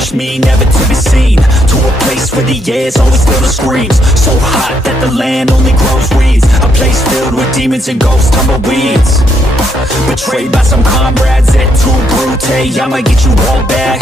punish me, never to be seen. To a place where the air's always filled with screams. So hot that the land only grows weeds. A place filled with demons and ghosts, tumbleweeds. Betrayed by some comrades et tu Brute I'ma get you all back.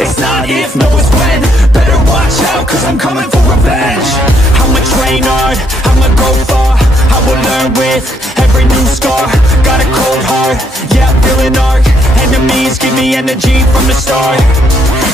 It's not if, no it's when. Better watch out, cause I'm coming for revenge. I'ma train hard, I'ma go far. I will learn with every new scar energy from the start.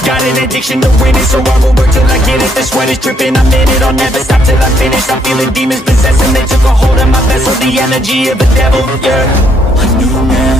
Got an addiction to winning So I will work till I get it. The sweat is dripping, I'm in it. I'll never stop till I finish. I'm feeling demons possessing They took a hold of my vessel. The energy of a devil, yeah. A new man,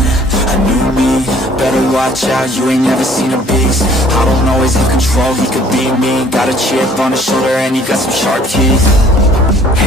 a new me Better watch out, you ain't never seen a beast. I don't always have control, he could be me. Got a chip on his shoulder and he got some sharp teeth.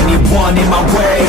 Anyone in my way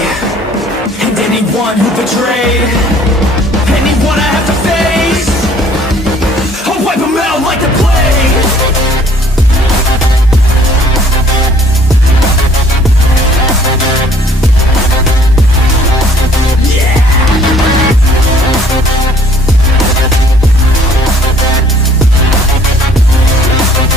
And anyone who betrayed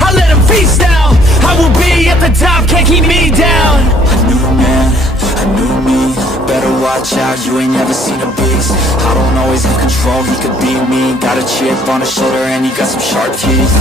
I let them feast now I will be at the top, can't keep me down. A new man, a new me. Better watch out, you ain't never seen a beast. I don't always have control, he could be me. Got a chip on his shoulder and he got some sharp teeth.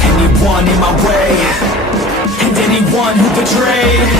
Anyone in my way And anyone who betrayed